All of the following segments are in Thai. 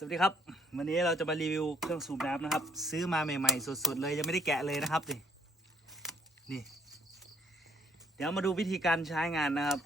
สวัสดีครับ วันนี้เราจะมารีวิวเครื่องสูบน้ำนะครับ ซื้อมาใหม่ ๆ สดๆเลยยังไม่ได้แกะเลยนะครับนี่นี่ เดี๋ยวมาดูวิธีการใช้งานนะครับ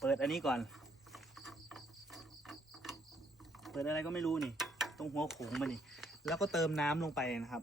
เปิดอันนี้ก่อน เปิดอะไรก็ไม่รู้นี่ ตรงหัวโขงมันนี่ แล้วก็เติมน้ำลงไปนะครับ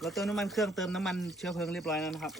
เราเติมน้ำมันเครื่องเติมน้ำมันเชื้อเพลิงเรียบร้อยแล้วนะครับ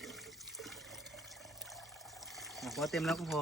อะพอเต็มแล้วก็พอ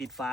ปิดฝา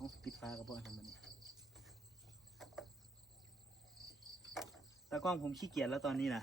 เอาปิดฝาก็พอทำมันนี้ตากล้องผมขี้เกียจแล้วตอนนี้นะ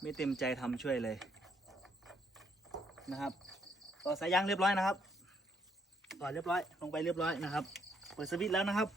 ไม่เต็มใจทำช่วยเลยนะครับต่อสายยางเรียบร้อยนะครับต่อเรียบร้อยลงไปเรียบร้อยนะครับ เปิดสวิตช์แล้วนะครับ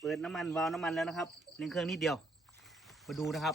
เปิดน้ำมันวาล์วน้ำมันแล้วนะครับเร่งเครื่องนิดเดียวมาดูนะครับ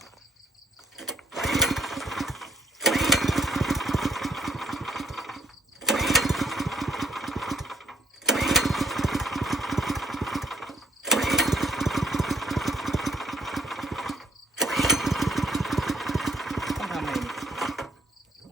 ต้องทำไงเนี่ย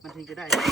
มันถึง จะได้เฮ้ย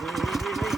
เฮ้ยเฮ้ยเฮ้ย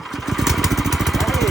เฮ้ย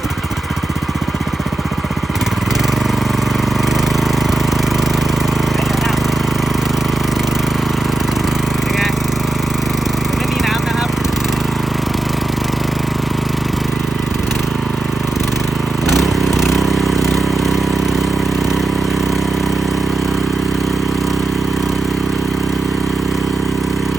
เป็นไงไม่มีน้ำนะครับ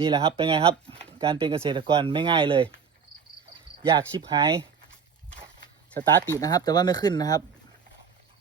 นี่แหละครับเป็นไงครับ การเป็นเกษตรกรไม่ง่ายเลย อยากชิบหายสตาร์ติดนะครับ แต่ว่าไม่ขึ้นนะครับ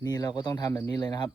นี่เราก็ต้องทำแบบนี้เลยนะครับ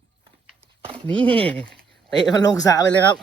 นี่เตะมันลงสระไปเลยครับ